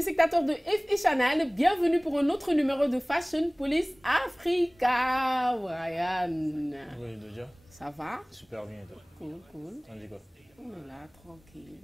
téléspectateurs de F et Channel. Bienvenue pour un autre numéro de Fashion Police Africa. Brian. Oui, déjà. Ça va? Super bien, toi. Cool, cool. On dit quoi? On est là, tranquille.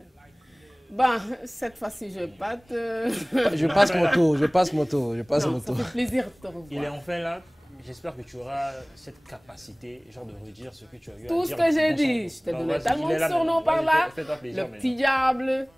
Bon, cette fois-ci, je vais pas te... Je passe mon tour, je passe mon tour, je passe Non, mon ça tour. fait plaisir de te revoir. Il est enfin là. J'espère que tu auras cette capacité, genre de redire ce que tu as eu à Tout ce dire que j'ai dit. Je t'ai donné tellement de surnoms par là. fais- fais-toi plaisir Le petit diable.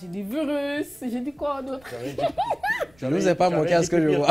J'ai dit virus. J'ai dit quoi d'autre? Je avais- vous ai pas manqué à ce que je vois.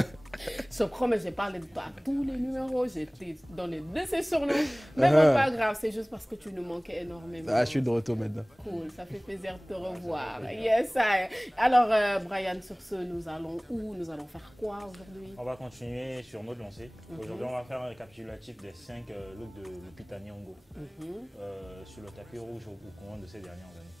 Je promets, j'ai parlé de toi à tous les numéros. J'ai été donné de ces surnoms. Mais Uh-huh. bon, pas grave. C'est juste parce que tu nous manquais énormément. Ah, je suis de retour maintenant. Cool, ça fait plaisir de te revoir. Yes, I. Alors, euh, Brian, sur ce, nous allons où? Nous allons faire quoi aujourd'hui? On va continuer sur notre lancée. Mhm. Aujourd'hui, on va faire un récapitulatif des 5 looks de Lupita Nyong'o Mhm. euh, sur le tapis rouge au, au courant de ces dernières années.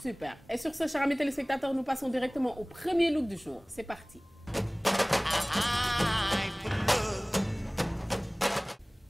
Super. Et sur ce, chers amis téléspectateurs, nous passons directement au premier look du jour. C'est parti.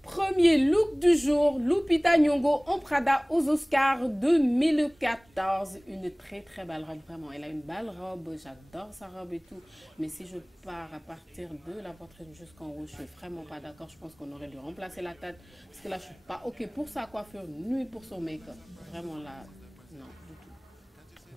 Premier look du jour, Lupita Nyong'o en Prada aux Oscars 2014. Une très très belle robe, vraiment. Elle a une belle robe, j'adore sa robe et tout. Mais si je pars à partir de la poitrine jusqu'en haut, je suis vraiment pas d'accord. Je pense qu'on aurait dû remplacer la tête. Parce que là, je suis pas OK pour sa coiffure, ni pour son make-up. Vraiment là.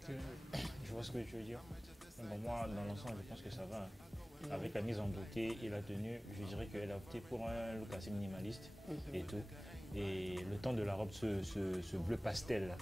Je vois ce que tu veux dire. Bon, moi, dans l'ensemble, je pense que ça va. hein. Avec la mise en beauté et la tenue, je dirais qu'elle a opté pour un look assez minimaliste et tout. Et le temps de la robe, ce, ce- ce bleu pastel là,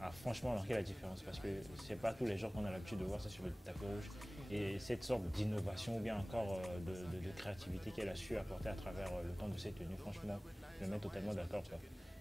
a franchement marqué la différence parce que c'est pas tous les jours qu'on a l'habitude de voir ça sur le tapis rouge. Et cette sorte d'innovation ou bien encore euh, de, de- de créativité qu'elle a su apporter à travers euh, le temps de cette tenue, franchement, me mets totalement d'accord. quoi.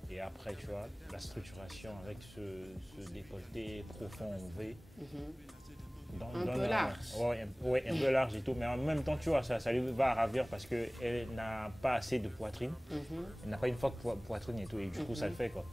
Et après, tu vois, la structuration avec ce, ce décolleté profond en V. Dans- Un dans peu la- large. Ouais, un- ouais, un peu large et tout. Mais en même temps, tu vois, ça, ça lui va ravir parce qu'elle n'a pas assez de poitrine. Elle n'a pas une forte po- poitrine et tout. Et du coup, ça le fait quoi.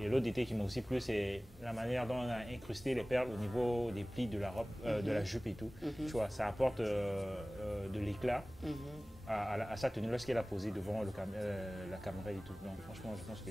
Et l'autre détail qui m'a aussi plu, c'est la manière dont on a incrusté les perles au niveau des plis de la robe, euh, de la jupe et tout. Tu vois, ça apporte euh, euh, de l'éclat à, à la- à sa tenue lorsqu'elle a posé devant le cam- euh, la caméra et tout. Donc franchement, je pense que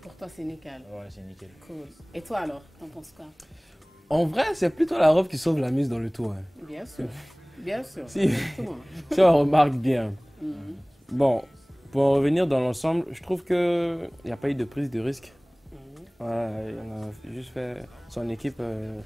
Pour toi, c'est nickel. ouais, c'est nickel. Cool. Et toi alors, t'en penses quoi? En vrai, c'est plutôt la robe qui sauve la mise dans le tour. hein. Bien sûr. Bien sûr. Si. Si on remarque bien. Mhm. Bon, pour en revenir dans l'ensemble, je trouve qu'il n'y a pas eu de prise de risque. Mhm. Voilà, on a juste fait, son équipe euh,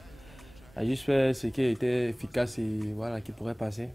a juste fait ce qui était efficace et voilà, qui pourrait passer.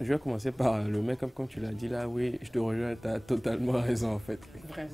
Je vais commencer par le make-up, comme tu l'as dit là. Oui, je te rejoins, tu as totalement raison en fait. Vraiment.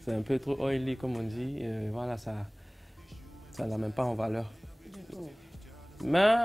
C'est un peu trop oily, comme on dit. et voilà, ça ça ne la met pas en valeur. Du tout. Mais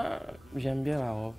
j'aime bien la robe.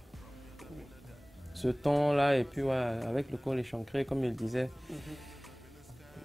Ce ton-là, et puis ouais, avec le col échancré, comme il disait.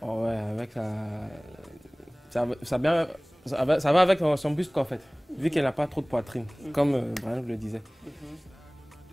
Oh ouais, avec la. Ça, ça, bien, ça, va, ça va avec son buste, en fait. Vu qu'elle n'a pas trop de poitrine, comme euh, Brian le disait.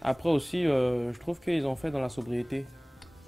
Après aussi, euh, je trouve qu'ils ont fait dans la sobriété.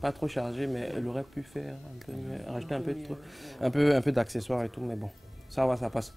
Pas trop chargé, mais elle aurait pu faire un peu, mieux, rajouter un peu, de trucs, un peu, un peu d'accessoires et tout, mais bon, ça va, ça passe.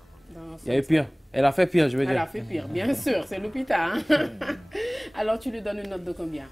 Il y a eu pire. Elle a fait pire, je veux Elle dire. a fait pire, bien sûr, c'est Lupita. hein. Alors tu lui donnes une note de combien?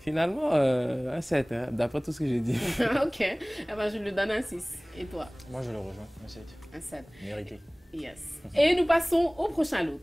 Finalement, euh, un 7, hein, d'après tout ce que j'ai dit. Ok, eh ben, je lui donne un 6. Et toi? Moi, je le rejoins. Mais c'est Un 7. mérité. Yes. Et nous passons au prochain look.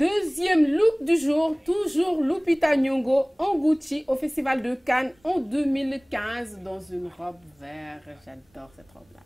Deuxième look du jour, toujours Lupita Nyong'o en Gucci au Festival de Cannes en 2015 dans une robe verte. J'adore cette robe-là.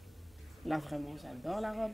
Là, vraiment, j'adore la robe.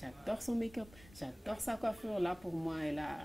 J'adore son make-up. J'adore sa coiffure. Là, pour moi, elle a,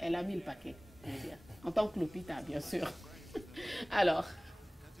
elle- a mis le paquet. on. En tant que Lupita, bien sûr. Alors,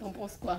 t'en penses quoi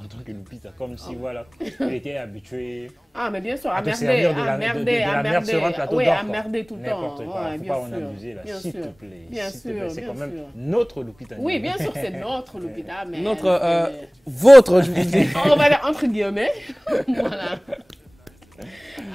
En tant que Lupita, comme si, voilà, elle était habituée Ah, mais bien sûr, à à te merder, servir de à la, de- de- merder, de à la merde sur un merder. plateau Oui, d'or. à merder tout le temps. N'importe quoi. Ouais, Faut bien pas en sûr, abuser là, bien s'il te sûr. plaît. Bien sûr, plaît. C'est quand même sûr. notre Lupita. Oui, bien sûr, c'est notre Lupita, mais... Notre, euh, votre, je vous dis. On va dire entre guillemets. voilà.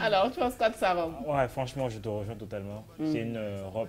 Alors, tu penses quoi de sa robe Ouais, franchement, je te rejoins totalement. C'est une euh, robe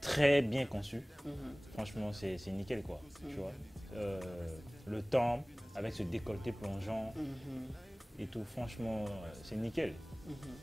très bien conçue. Franchement, c'est c'est nickel, quoi. Tu vois Euh, Le temps, avec ce décolleté plongeant et tout, franchement, euh, c'est nickel.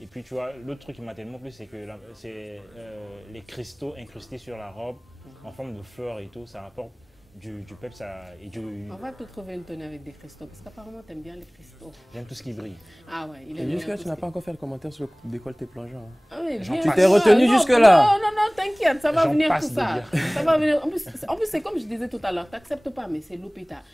Et puis, tu vois, l'autre truc qui m'a tellement plu, c'est que c'est euh, les cristaux incrustés sur la robe en forme de fleurs et tout. Ça apporte du, du peps à- et du. On va te trouver une tenue avec des cristaux, parce qu'apparemment, t'aimes bien les cristaux. J'aime tout ce qui brille. Ah ouais, il aime jusque-là, bien tu tout n'as pas encore fait le commentaire sur le décolleté plongeant. Ah oui, bien. Tu t'es retenu jusque-là. Non, non, non, t'inquiète, ça va venir tout ça. Ça va venir. En plus, c'est- en plus, c'est comme je disais tout à l'heure, t'acceptes pas, mais c'est l'hôpital.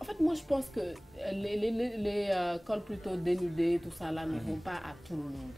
En fait, moi, je pense que les, les, les, les, euh, cols plutôt dénudés, tout ça là, ne vont pas à tout le monde.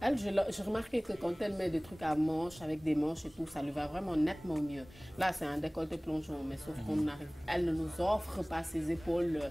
Elle, je remarqué que quand elle met des trucs à manches, avec des manches et tout, ça lui va vraiment nettement mieux. Là, c'est un décolleté plongeon, mais sauf qu'on n'arrive, elle ne nous offre pas ses épaules euh,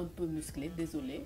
un peu musclées, désolée.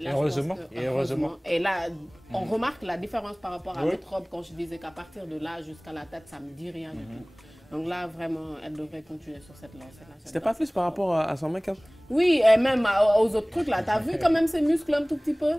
Là, Heureusement, que- et heureusement. Et là, on remarque la différence par rapport à Oui. l'autre robe quand je disais qu'à partir de là jusqu'à la tête, ça me dit rien du tout. Donc là, vraiment, elle devrait continuer sur cette lancée-là. C'était pas plus par rapport à, à son make-up? Oui, et même aux autres trucs là. T'as vu quand même ses muscles un tout petit peu?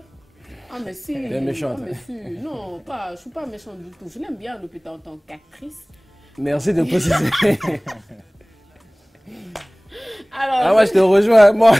Ah, mais si. Elle est méchante. Ah, mais si. Non, pas, je suis pas méchante du tout. Je l'aime bien, Lupita, en tant qu'actrice. Merci de préciser. Alors, ah ouais, je te rejoins, moi.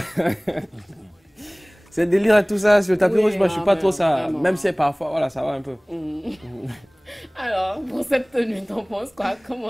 C'est délire à tout ça sur le tapis Oui, rouge, moi je suis ah, pas mais trop ça. vraiment. Même si parfois, voilà, ça va un peu. Mm. Alors, pour cette tenue, t'en penses quoi? Comment?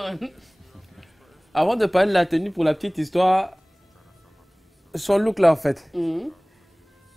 Avant de parler de la tenue pour la petite histoire, son look là en fait, Mm.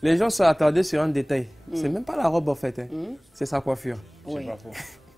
Les gens sont attardés sur un détail. C'est même pas la robe en fait, hein. Mm. c'est sa coiffure. Oui. pas faux.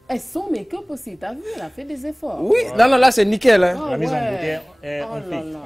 Et son make-up aussi, t'as vu Elle a fait des efforts. Oui, non, non, là c'est nickel. hein. Ah La mise en ouais. beauté est Oh là là.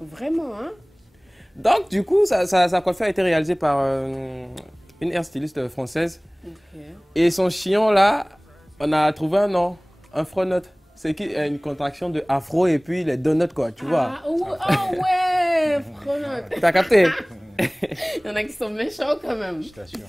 Vraiment, hein Donc du coup, sa, sa- sa coiffure a été réalisée par euh, une hairstyliste française. Ok. Et son chignon là, on a trouvé un nom, un fronot. C'est qui euh, une contraction de afro et puis les donuts quoi, tu vois. Ah, oh ouais, Fronote. T'as capté? Il y en a qui sont méchants quand même. Je t'assure.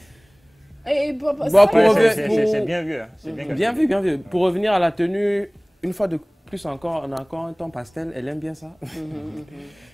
Et pour, Bon, ça, pour c'est- pour- bien vu. hein. Bien vu, bien vu. Pour revenir à la tenue, une fois de plus encore, on a encore un ton pastel, elle aime bien ça. Mhm, mhm.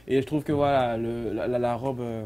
Et je trouve que voilà, le- la, la- la robe, euh,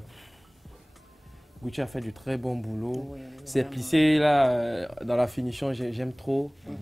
Gucci a fait du très bon boulot. Oui, C'est plissé là, euh, dans la finition, j'ai- j'aime trop. Mhm.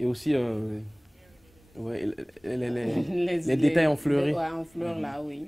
Et aussi, euh, ouais, les, les- les- les, les détails en fleuris. Ouais, en fleurs là, oui.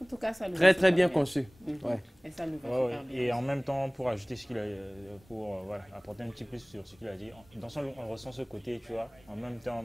En tout cas, ça lui va très très bien conçu. Mhm. Ouais. Et ça lui va Ouais, ouais. super bien. Et en même temps, pour ajouter ce qu'il a, euh, pour euh, voilà, apporter un petit plus sur ce qu'il a dit, en- dans son on ressent ce côté, tu vois, en même temps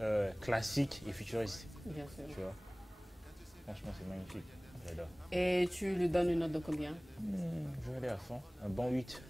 euh, classique et futuriste, Bien sûr. tu vois. Franchement, c'est magnifique. J'adore. Et tu lui donnes une note de combien? Je vais aller à fond. Un bon 8.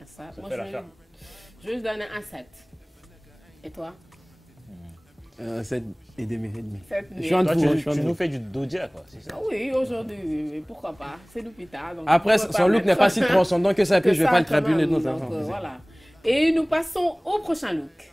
à ça Ça Moi, fait je, je vais lui donner un 7. Et toi? Euh, sept et demi, et demi. 7 Je suis en Toi, hein, tu, je suis en tu dessous. nous fais du dodia, quoi, c'est ça Ah oui, aujourd'hui, pourquoi pas C'est Lupita. donc Après, son look n'est pas si transcendant que ça, puis que je vais ça, pas le trabuler donc, façon. euh, voilà. Et nous passons au prochain look.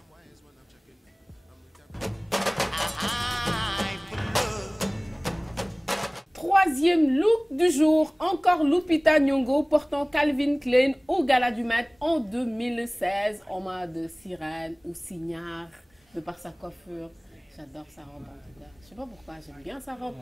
Troisième look du jour, encore Lupita Nyong'o portant Calvin Klein au Gala du Met en 2016 en mode sirène ou signard de par sa coiffure. J'adore sa robe en tout cas. Je sais pas pourquoi, j'aime bien sa robe.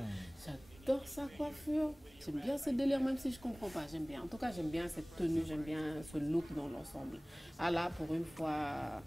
J'adore sa coiffure. J'aime bien ce délire même si je comprends pas. J'aime bien. En tout cas, j'aime bien cette tenue, j'aime bien ce look dans l'ensemble. Ah là, pour une fois,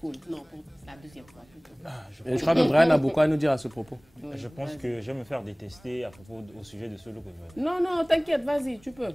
cool. Non, pour la deuxième fois plutôt. Ah, je, crois que Brian a beaucoup à nous dire à ce propos. Oui, je pense que je vais me faire détester à propos au sujet de ce look. Non, non, t'inquiète, vas-y, tu peux.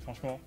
Franchement,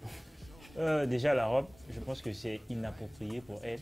euh, déjà la robe, je pense que c'est inapproprié pour elle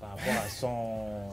par rapport à son.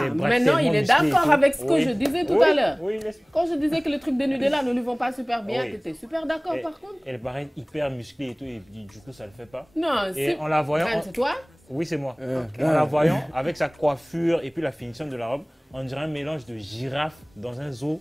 Ah, maintenant, il est d'accord avec ce que Oui. je disais tout Oui, à l'heure. Oui, laisse- Quand je disais que le truc dénudé là ne lui vont pas super bien, Oui. tu étais super d'accord par contre Elle paraît hyper musclée et tout, et puis, du coup, ça le fait pas. Non, Et c'est. en la voyant, Brian, en- c'est toi oui, c'est moi. Euh, En la voyant, avec sa coiffure et puis la finition de la robe, on dirait un mélange de girafe dans un zoo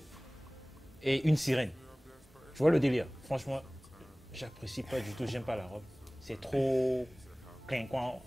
et une sirène. Tu vois le délire Franchement, j'apprécie pas du tout, j'aime pas la robe. C'est trop clinquant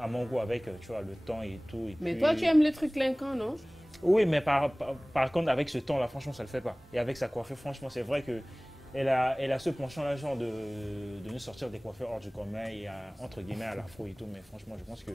à mon goût avec, euh, tu vois, le temps et tout. et Mais puis- toi, tu aimes les trucs clinquants, non? Oui, mais par, par, par contre, avec ce temps-là, franchement, ça le fait pas. Et avec sa coiffure, franchement, c'est vrai que elle a, elle a ce penchant-là, genre de, de nous sortir des coiffeurs hors du commun et à, entre guillemets à l'afro et tout. Mais franchement, je pense que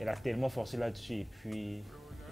elle a tellement forcé là-dessus et puis,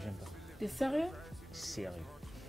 j'aime pas. T'es sérieux? Sérieux.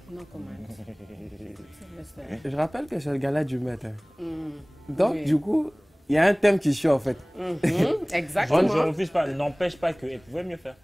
Non, comment Je rappelle que c'est le gala du matin. Mhm. Donc, Oui. du coup, il y a un thème qui suit en fait. Mhm, Je ne Exactement. refuse pas, n'empêche pas qu'elle pouvait mieux faire.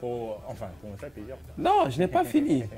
Pour, enfin, pour me faire plaisir. Non, je n'ai pas fini.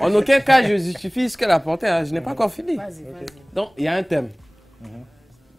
En aucun cas, je justifie ce qu'elle a porté. hein. Je n'ai pas encore fini. Vas-y, vas-y. Donc, il y a un thème. Mhm.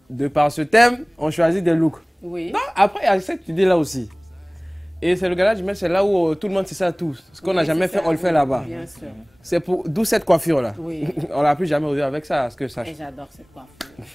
De par ce thème, on choisit des looks. Oui. Non, après, il y a cette idée-là aussi. Et c'est le gala du maître, c'est là où euh, tout le monde sait ça tous. Ce qu'on n'a Oui, jamais fait, ça, on le fait là-bas. Bien sûr. C'est pour d'où cette coiffure là. Oui. On l'a plus jamais revu avec ça, à ce que ça. Et j'adore cette coiffure.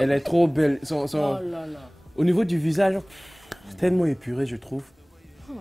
Elle est trop belle. Son- son- Oh là là. Au niveau du visage, tellement épuré, je trouve. Oh,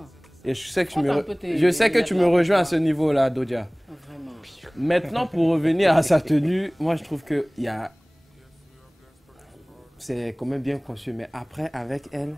Et je sais que tu me, un re- peu tes- je sais que tes tu me vêtements. rejoins à ce niveau-là, Dodia. Vraiment. Maintenant, pour revenir à sa tenue, moi je trouve que il y a. C'est quand même bien conçu, mais après, avec elle,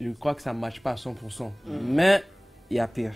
je crois que ça ne matche pas à 100%. Mm. Mais il y a pire.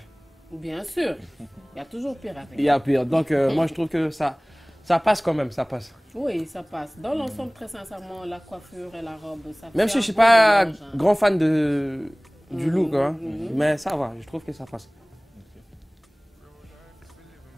Bien sûr. Il y a toujours pire avec. Il y a pire. Donc, euh, moi je trouve que ça, ça passe quand même, ça passe. Oui, ça passe. Dans l'ensemble, très sincèrement, la coiffure et la robe, ça Même fait si je suis beau pas mélange, hein. grand fan de, du Mhm, look, hein, mhm. mais ça va, je trouve que ça passe.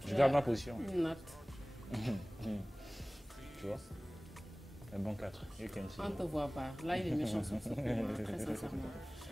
Je garde ma position, Une note. tu vois? Un bon 4. You can see. On ne te voit pas. Là, il est méchant sur ce coup, hein, très sincèrement.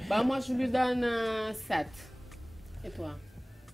Bah, moi, je lui donne un 7. Et toi?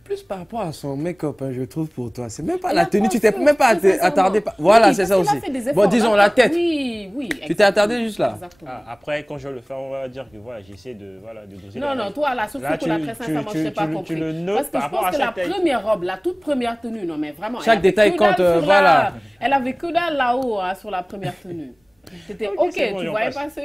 Plus par rapport à son make-up, hein, je trouve pour toi. C'est même pas la tenue, tu t'es même pas attardé. par- Voilà, Oui, c'est ça aussi. fait des Bon, efforts, disons là. la tête. Oui, oui. Tu t'es attardé juste là. Exactement. Ah, après, quand je vais le faire, on va dire que voilà, j'essaie de, voilà, de doser Non, la non, toi, là, ce Là, tu- très tu- sincèrement, tu- je pas tu compris. tu le notes Parce que par je pense que la première robe, la toute première tenue, non, mais vraiment. Chaque détail que compte, euh, voilà. la- Elle avait que dalle là-haut, hein, sur la première tenue. C'était Ok, ok, c'est bon, tu voyais passe. pas ses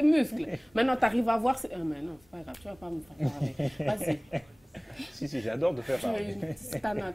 muscles. Maintenant, tu arrives à voir. ses- Ah, mais non, c'est pas grave, tu vas pas me faire avec. Vas-y, Si, si, j'adore de faire as ta note.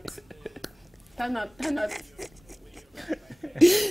Ta note, ta note.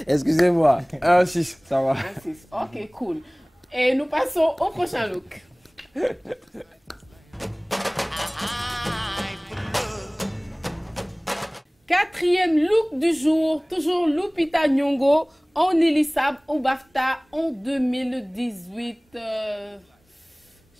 Excusez-moi. 1, 6, ça va. Un six. Ok, cool. Et nous passons au prochain look. Quatrième look du jour, toujours Lupita Nyong'o en Elisab au BAFTA en 2018. Euh, je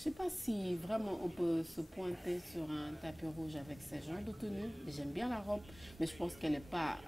sais pas si vraiment on peut se pointer sur un tapis rouge avec ce genre de tenue. J'aime bien la robe, mais je pense qu'elle n'est pas,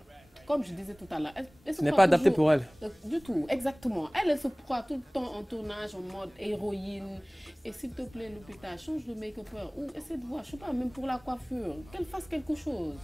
comme je disais tout à l'heure, elle- n'est pas adapté toujours- pour elle. euh, Du tout, exactement. Elle, elle se croit tout le temps en tournage, en mode héroïne. Et s'il te plaît, Lupita, change de make-up ou essaie de voir, je sais pas, même pour la coiffure, qu'elle fasse quelque chose,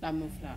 la meuf là.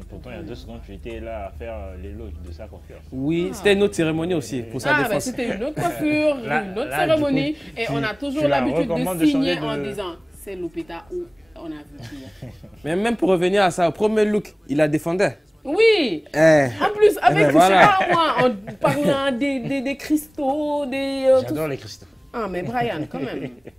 Et pourtant, il y a deux secondes, tu étais là à faire euh, l'éloge de sa coiffure. Oui, Ah. c'était une autre cérémonie aussi pour sa Ah, ben défense. c'était une autre coiffure, Là- une autre là, cérémonie. coup, et tu- on a toujours l'habitude de signer en disant c'est Lupita ou on a vu. Mais même pour revenir à ça, au premier look, il la défendait. Oui, Eh. en plus, avec, ben je voilà. sais pas moi, en parlant des, des, des cristaux, des. euh, tout J'adore les cristaux. Ah, mais Brian, quand même.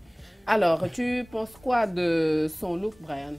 Alors, tu penses quoi de son look, Brian?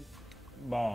Bon,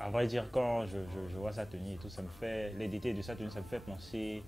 à vrai dire, quand je, je- je vois sa tenue et tout, ça me fait, les détails de sa tenue, ça me fait penser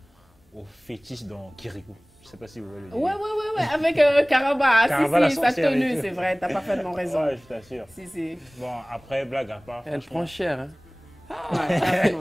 au fétiche dans Kirikou. Je sais pas si vous voyez le Ouais, ouais, ouais, ouais, avec euh, Caraba. Ah, Caraba, si, si, sa tenue, c'est vrai, t'as parfaitement raison. Ouais, je t'assure. Si, si. Bon, après, blague à part, Elle prend cher. Hein. Ouais, carrément.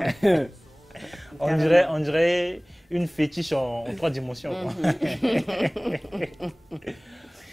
on dirait, on dirait une fétiche en, en trois dimensions. quoi. ouais, bon,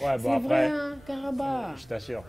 C'est vrai, après, hein, Caraba. je t'assure.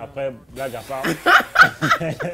Après, blague à part.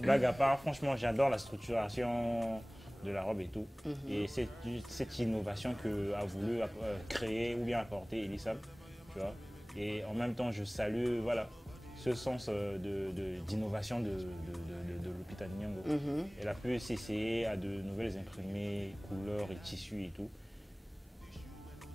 blague à part, franchement, j'adore la structuration de la robe et tout. Mhm. Et cette, cette innovation que a voulu euh, créer ou bien apporter Elisab, tu vois. Et en même temps, je salue, voilà, ce sens euh, d'innovation de, de, de, de, de Lupita Nyong'o. Mhm. Elle a pu s'essayer à de nouvelles imprimés, couleurs et tissus et tout.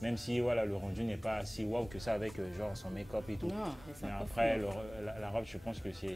Même si voilà, le rendu n'est pas si wow que ça avec euh, genre son make-up et tout. Non, Mais après, le- la, la robe, je pense que c'est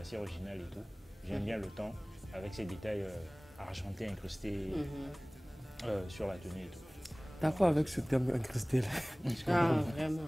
assez original et tout. J'aime bien le temps avec ces détails euh, argentés, incrustés Mhm. euh, sur la tenue et tout. T'as quoi avec ce terme incrusté là Ah, vraiment.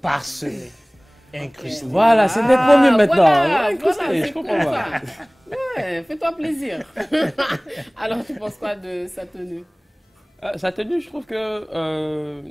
Parsemé, incrusté. Voilà, c'est nettement mieux maintenant. Voilà, Ouais, incrusté, voilà, je comprends pas. Ouais, fais-toi plaisir. Alors, tu penses quoi de sa tenue? Euh, Sa tenue, je trouve que euh,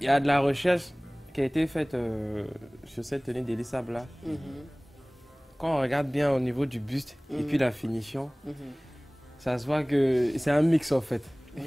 il y a de la recherche qui a été faite euh, sur cette tenue d'Elissab là. Mhm, Quand on regarde bien au niveau du buste et Mhm. puis la finition, mhm, ça se voit que c'est un mix en fait. mhm.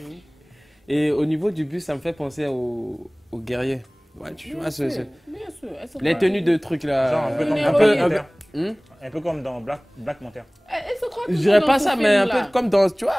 Et au niveau du buste, ça me fait penser aux, guerriers. Ouais, tu Bien vois, ce- sûr, ce- bien sûr. Elle se les tenues de trucs là. Genre un peu comme un peu, un peu-. Hmm? Un peu comme dans Black, Black Panther. Je dirais pas ça, mais un peu comme dans, tu vois,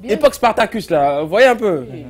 Bien époque Spartacus là. Vous voyez un peu Oui.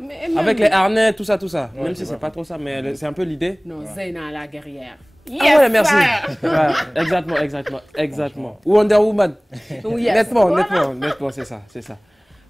Mais elle Avec les harnais, tout ça, tout ça. Ouais, Même si c'est pas trop ça, mais c'est un peu l'idée. Non, Zena la guerrière. Ah ouais, merci. sir. Ouais, exactement, exactement, exactement. Ou Wonder Woman. Oui, yes. Nettement, Voilà. nettement, nettement, c'est ça, c'est ça.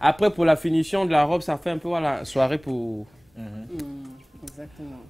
Après, pour la finition de la robe, ça fait un peu voilà, soirée pour. Mhm. Mm, exactement.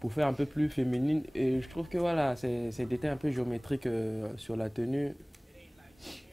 pour faire un peu plus féminine. Et je trouve que voilà, ces, ces détails un peu géométriques euh, sur la tenue,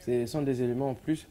ce sont des éléments en plus.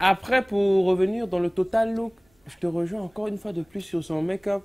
Après, pour revenir dans le total look, je te rejoins encore une fois de plus sur son make-up.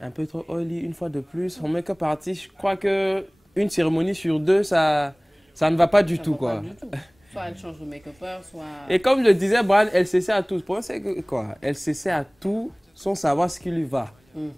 Un peu trop oily, une fois de plus. Son make-up artiste, je crois que une cérémonie sur deux, ça, ça ne va pas du Ça tout, va quoi. pas du tout. Soit elle change de make-upper, soit. Et comme je le disais, Brian, elle s'essaie à tout. Pour c'est que quoi Elle s'essaie à tout sans savoir ce qui lui va. Mhm.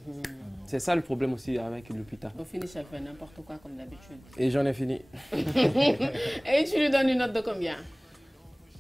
C'est ça le problème aussi avec Lupita. Au finish, elle fait n'importe quoi comme d'habitude. Et j'en ai fini. Et tu lui donnes une note de combien?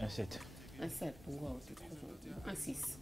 Un 7. Un 7. Wow, c'est trop gentil. Un 6.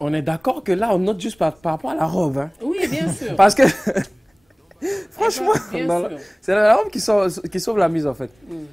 On est d'accord que là, on note juste par, par rapport à la robe. hein. Oui, bien sûr. Parce que, franchement, sûr. la- c'est la robe qui sauve, qui sauve la mise en fait. Mhm.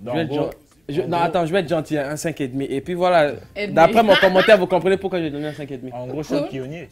Donc, je vais en être gros, gen- je- en non, gros- attends, je vais être gentil, un 5,5. Et puis voilà, Et demi. d'après mon commentaire, vous comprenez pourquoi j'ai donné un 5,5. en gros, je suis un pionnier.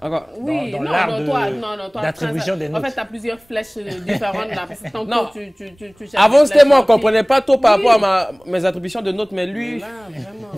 Dans- Encore. Oui, dans non, l'art non, de- toi, non, non, toi, d'attribution trans- des En notes. fait, tu as plusieurs flèches euh, différentes là. Parce que tantôt, Non. tu, tu, tu, Avant, c'était moi, on gentilles. comprenait pas trop par Oui. rapport à ma- mes attributions de notes, mais lui,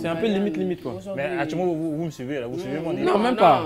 c'est un peu limite, limite, quoi. Mais actuellement, vous, vous me suivez là, vous suivez mon. Non, même pas.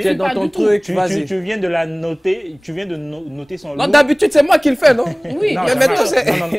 Tu es dans ton truc, Tu, tu, vas-y. tu viens de la noter, tu viens de no- noter son Non, d'habitude, c'est moi qui le fais, non? Oui, Non, mais maintenant, c'est- Non, non, non.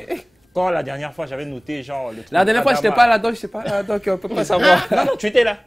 Quand la dernière fois j'avais noté genre le truc La dernière fois, je n'étais Adama- pas là, donc je sais pas là, donc on peut pas savoir. Non, non, tu étais là.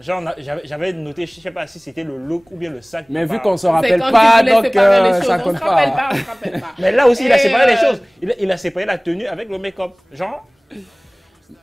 Genre, on j'avais noté, je sais pas si c'était le look ou bien le sac. Mais vu qu'on se C'est rappelle pas, donc euh, ça On compte se rappelle pas. pas, on se rappelle pas. Mais là aussi, il a Et, séparé les euh, choses. Il, a- il a séparé la tenue avec le make-up. Genre,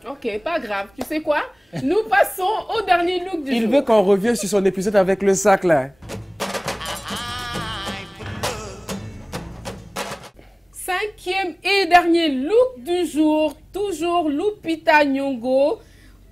Ok, pas grave. Tu sais quoi? Nous passons au dernier look du Il jour. veut qu'on revienne sur son épisode avec le sac là. Cinquième et dernier look du jour, toujours Lupita Nyong'o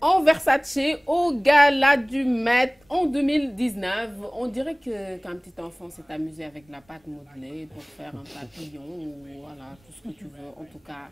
en Versace au gala du Met en 2019. On dirait qu'un petit enfant s'est amusé avec la pâte modelée pour faire un papillon ou voilà, tout ce que tu veux. En tout cas,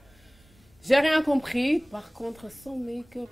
j'ai rien compris. Par contre, son make-up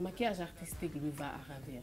maquillage artistique lui va à ravir.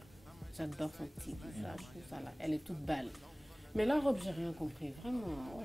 J'adore son petit visage. Elle est toute belle. Mais la robe, j'ai rien compris. Vraiment, oh.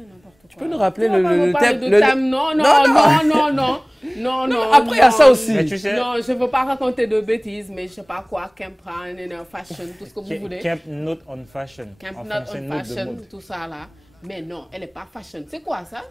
C'est n'importe quoi. Tu peux nous rappeler vas le- le- thème- de le- thème, Non, non, Non, non, non. non, non, non, non. après, il y a non. ça aussi. mais tu sais, Non, je ne veux pas raconter de bêtises, mais je sais pas quoi, camp run, fashion, tout ce que vous camp voulez. camp note on fashion. Camp En not on fashion, tout ça là. Mais non, elle n'est pas fashion. C'est quoi ça?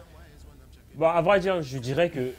Bon, à vrai dire, je dirais que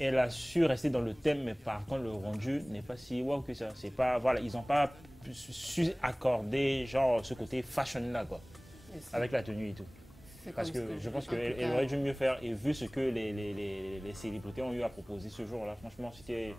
elle a su rester dans le thème, mais par contre, le rendu n'est pas si wow que ça. C'est pas, voilà, ils n'ont pas su- su accorder genre ce côté fashion là, quoi, avec la tenue et tout. Parce que je pense qu'elle elle aurait dû mieux faire. Et vu ce que les, les, les, les célébrités ont eu à proposer ce jour-là, franchement, c'était.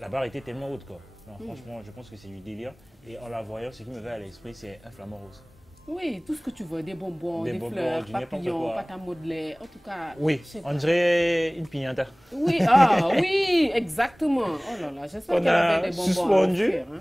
La barre était tellement haute, quoi. Non, Mm. Franchement, je pense que c'est du délire. Et en la voyant, ce qui me vient à l'esprit, c'est un flamant rose. Oui, tout ce que tu veux, des bonbons, Des des, bonbons, fleurs, papillons, pâte à modeler, en tout cas. Oui, on dirait une pignata. Oui, ah, oui, exactement. Oh là là, j'espère On qu'elle a avait des bonbons. à suspendu. offrir, hein.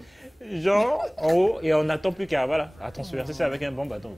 Genre, en haut, et on n'attend plus qu'à voilà, à transpercer ça avec un bon bâton.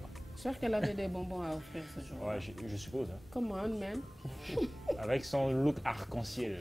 Qu'elle avait des bonbons à offrir ce jour. Ouais, je, je suppose. hein. Come on, man. Avec son look arc-en-ciel.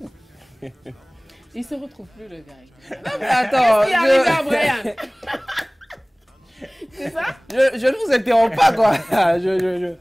Il se retrouve plus, le gars. Attends, Qu'est-ce qui est arrivé à je, Brian? C'est ça? Je, je ne vous interromps pas quoi. Je, je, je,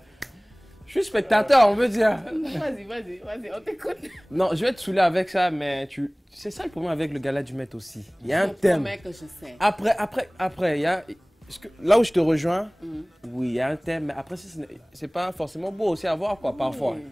je suis spectateur, on veut dire. Vas-y, vas-y, vas-y, on t'écoute. Non, je vais te saouler avec ça, mais tu, c'est ça le problème avec le gala du Met aussi. Il y a un Je thème. que je sais. Après, après, après, il y a. que Là où je te rejoins, Mhm. oui, il y a un thème, mais après, si ce n'est- c'est pas forcément beau aussi à voir, quoi, parfois. Oui.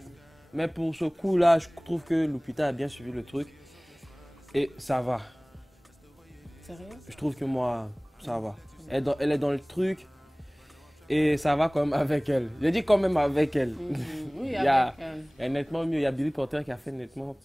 Mais pour ce coup-là, je trouve que Lupita a bien suivi le truc. Et ça va. Sérieux? Je trouve que moi, ça va. Elle est dans, elle est dans le truc. Et ça va quand même avec elle. Je dis quand même avec elle. Mhm. Oui, Il y a- avec, euh, Il y a nettement mieux. Il y a Billy Porter qui a fait nettement.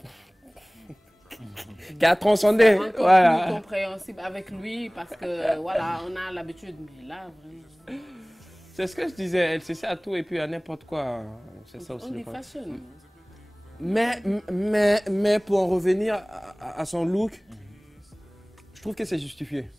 Qui a transcendé. plus Voilà. compréhensible avec lui parce que voilà, on a l'habitude. Mais là, vraiment, C'est ce que je disais. Elle s'essaie à tout et puis à n'importe quoi. C'est ça aussi on le fashion. Mais, mais, mais pour en revenir à, son look, je trouve que c'est justifié.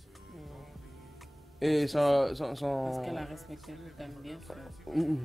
Et son, son- son- Parce qu'elle a respecté le bien sûr. Mm,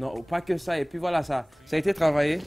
Non, pas que ça. Et puis voilà, ça, ça a été travaillé.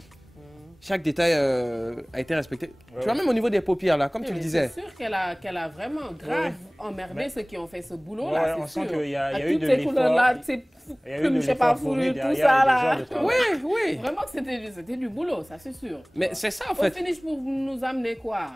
Chaque détail euh, a été respecté. tu vois, même au niveau des paupières, là, comme tu le disais. C'est sûr qu'elle a, qu'elle a vraiment grave emmerdé Mais- ceux qui ont fait ce Ouais, boulot-là, on c'est sent sûr. qu'il y a, il y a À eu toutes de l'effort. couleurs-là, ces plumes, de je sais pas, fourrures, tout ça, là. Oui, oui. Vraiment que c'était, c'était du boulot, ça c'est sûr. Mais c'est ça, en Au fait. finish pour nous amener quoi?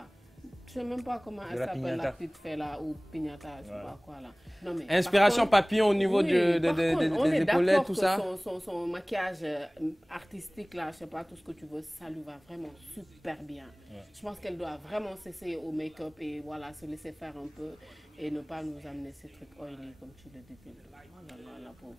Je sais même pas comment elle s'appelle, la petite fée là, ou pignata, je sais Ouais. pas quoi là. Non, mais, Inspiration contre- papillon au niveau oui, de, de- par de- contre, de- on des épaulettes, tout que ça. Son, son, son maquillage euh, artistique, là, je sais pas, tout ce que tu veux, ça lui va vraiment super bien. Ouais. Je pense qu'elle doit vraiment s'essayer au make-up et voilà, se laisser faire un peu et ne pas nous amener ces trucs oily comme tu le dis. Oh là là, la pauvre.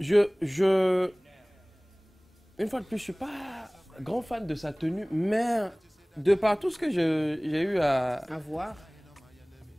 Je, je. Une fois de plus, je suis pas grand fan de sa tenue, mais de par tout ce que je- j'ai eu à, À voir.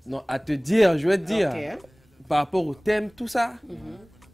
Non, à te dire, je vais te dire, par rapport au thème, tout ça,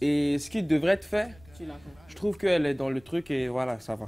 et ce qui devrait être fait, Tu je trouve qu'elle est dans le truc et voilà, ça va.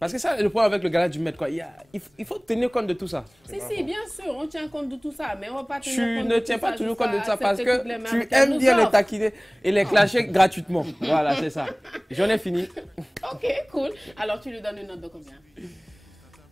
Parce que ça, le problème avec le gala du maître, quoi. Il, y a- il f- il faut tenir compte de tout ça. Si, si, bien sûr, on tient compte de tout ça, mais on va pas tenir Tu compte ne de tiens tout pas ça toujours jusqu'à compte de ça parce que tu aimes bien les taquiner et les clasher gratuitement. Voilà, c'est ça. J'en ai fini. Ok, cool. Alors, tu lui donnes une note de combien?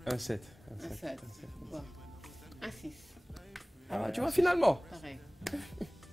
Un 7. Un 7. Bon. Un 6. Ah, tu vois, finalement. Pareil.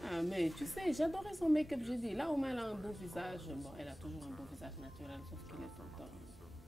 Ah, mais tu sais, j'adorais son make-up, j'ai dit. Là, au moins, elle a un beau visage. Bon, elle a toujours un beau visage naturel, sauf qu'il est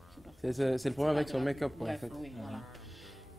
je sais pas. C'est le problème avec son make-up, en fait. oui, voilà.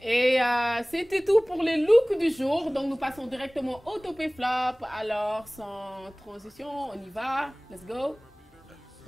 Et euh, c'était tout pour les looks du jour. Donc, nous passons directement au top et flop. Alors, sans transition, on y va. Let's go.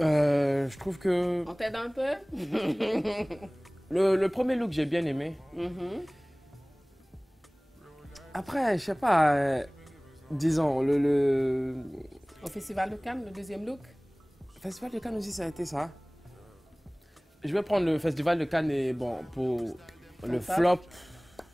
Euh, je trouve que On t'aide un peu? Le, le premier look, j'ai bien aimé. Mhm. Après, je sais pas, euh, disons, le, le Au Festival de Cannes, le deuxième look. Festival de Cannes aussi, ça a été ça. Je vais prendre le Festival de Cannes et bon, pour le flop,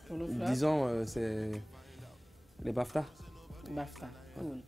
Pour le flop. disons, euh, c'est les BAFTA. BAFTA. Cool.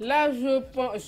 Là, je,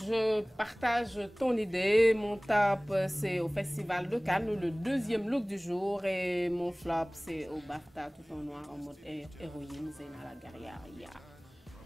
je partage ton idée. Mon top, euh, c'est au Festival de Cannes, le deuxième look du jour. Et mon flop, c'est au BAFTA, tout en noir, en mode hé- héroïne, Zena la guerrière. yeah.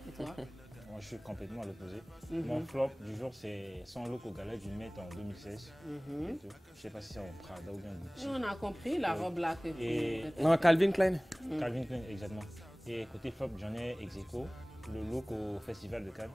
Et toi? Moi, je suis complètement à l'opposé. Mhm. Mon flop du jour, c'est son look au gala du Met en 2016. Mhm. et tout. Je sais pas si c'est en Prada ou bien Gucci. On a compris la robe là que tu Et-. Non, Calvin Klein. Calvin Klein, exactement. Et côté flop, j'en ai ex aequo, le look au Festival de Cannes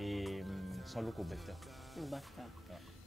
et son look au BAFTA. Au BAFTA.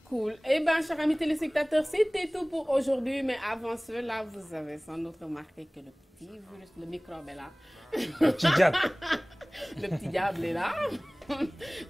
Cool. Eh bien, chers amis téléspectateurs, c'était tout pour aujourd'hui. Mais avant cela, vous avez sans doute remarqué que le petit virus, le microbe est là. Petit diable Le petit diable est là.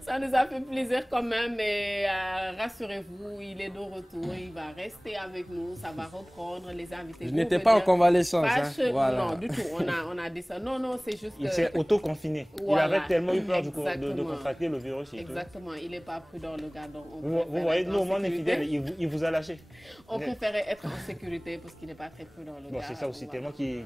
Ça nous a fait plaisir quand même. Et euh, rassurez-vous, il est de retour. Il va rester avec nous. Ça va reprendre les invités. Je n'étais pas en convalescence. hein. Voilà. Non, du tout. On a, on a dit ça. Non, non, c'est juste Il que- s'est auto-confiné. Voilà. Il avait tellement eu peur du coup, de, contracter le virus et tout. Exactement, il n'est pas prudent le gars. Donc on Vous, voyez, nous au moins on est fidèles, il vous, il vous a lâché. On Ouais. préférait être en sécurité parce qu'il n'est pas très prudent le Bon, gars. c'est ça aussi, tellement qu'il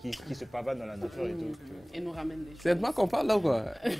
qu'il- qu'il se pavane dans la nature et tout. Mhm. Et nous ramène des choses. C'est de moi qu'on parle là ou quoi?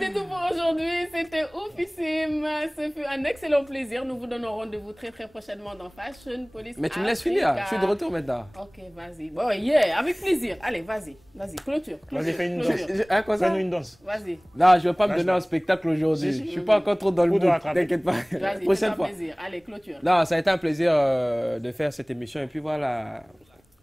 c'était tout pour aujourd'hui. C'était oufissime. Ce fut un excellent plaisir. Nous vous donnons rendez-vous très très prochainement dans Fashion Police. Mais tu me laisses finir, je suis de retour maintenant. Ok, vas-y. Bon, yeah, avec plaisir. Allez, vas-y. Vas-y, clôture. Vas-y, clôture, fais une danse. Hein, quoi ça? Fais-nous une danse. Vas-y, Non, je vais pas me donner un spectacle aujourd'hui. Je suis pas encore trop dans le rattraper. T'inquiète pas. vas-y. Prochaine fois. plaisir. Allez, clôture. Non, ça a été un plaisir euh, de faire cette émission et puis voilà,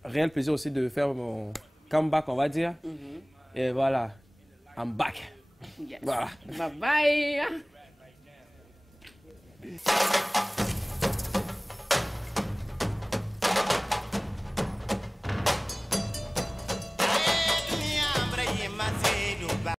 réel plaisir aussi de faire mon comeback, on va dire. Mhm. Et voilà, I'm back. Yes. Bye bye.